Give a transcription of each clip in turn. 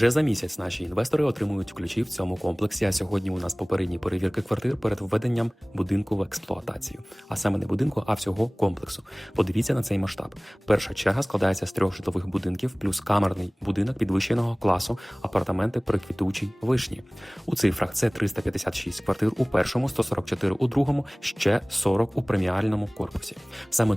Вже за місяць наші інвестори отримують ключі в цьому комплексі. А сьогодні у нас попередні перевірки квартир перед введенням будинку в експлуатацію, а саме не будинку, а всього комплексу. Подивіться на цей масштаб. Перша черга складається з трьох житлових будинків, плюс камерний будинок підвищеного класу, апартаменти при квітучій вишні. У цифрах це 356 квартир у першому, 144 у другому, ще 40 у преміальному корпусі. Саме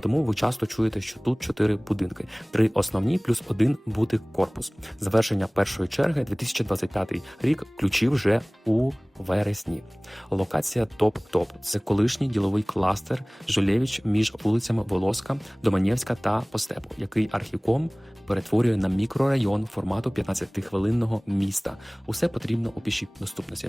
тому ви часто чуєте, що тут чотири будинки: три основні плюс один бутик корпус. Завершення першої черги 2025 рік. Ключі вже у вересні. Локація топ-топ. Це колишній діловий кластер Жулєвіч між вулицями Волоска, Доманєвська та Постепу, який архіком перетворює на мікрорайон формату 15-хвилинного міста. Усе потрібно у пішій доступності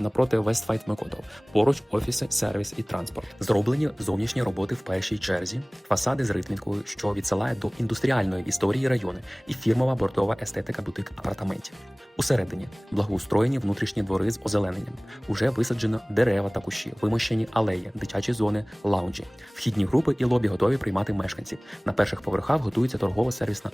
напроти Вестфайт Мекотов. Поруч офіси, сервіс і транспорт. Зроблені зовнішні роботи в першій черзі, фасади з ритмікою, що відсилає до індустріальної історії району, і фірмова бортова естетика бутик апартаментів. Усередині благоустроєні внутрішні двори з озелененням. Уже висаджено дерева та кущі, вимощені алеї, дитячі зони, лаунджі. Вхідні групи і лобі готові приймати мешканців. На перших поверхах готується торгово-сервісна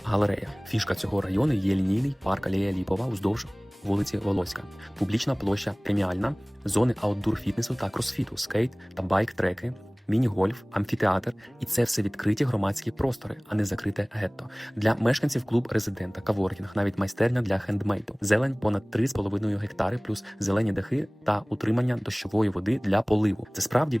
галерея. Фішка цього району є лінійний парк Алея Ліпова уздовж вулиці Волоська, публічна площа преміальна, зони аутдор фітнесу та кросфіту, скейт та байк-треки. Міні-гольф, амфітеатр, і це все відкриті громадські простори, а не закрите гетто. Для мешканців клуб резидента, каворкінг, навіть майстерня для хендмейду, зелень понад 3,5 гектари, плюс зелені дахи та утримання дощової води для поливу. Це справді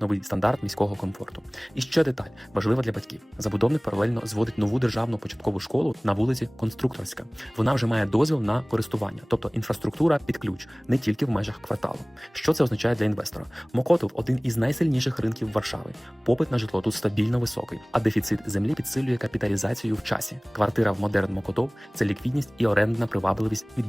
новий стандарт міського комфорту. І ще деталь важлива для батьків. Забудовник паралельно зводить нову державну початкову школу на вулиці Конструкторська. Вона вже має дозвіл на користування, тобто інфраструктура під ключ, не тільки в межах кварталу. Що це означає для інвестора? Мокотов один із найсильніших ринків Варшави. Попит на житло тут стабільно високий, а дефіцит землі підсилює капіталізацію в часі. Квартира в модерн Мокотов це ліквідність і орендна привабливість від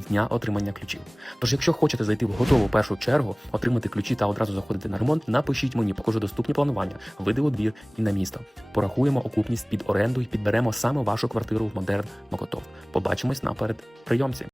дня отримання ключів. Тож, якщо хочете зайти в готову першу чергу, отримати ключі та одразу заходити на ремонт, напишіть мені, покажу доступні планування, види у двір і на місто. Порахуємо окупність під оренду і підберемо саме вашу квартиру в модерн Мокотов. Побачимось на передприйомці.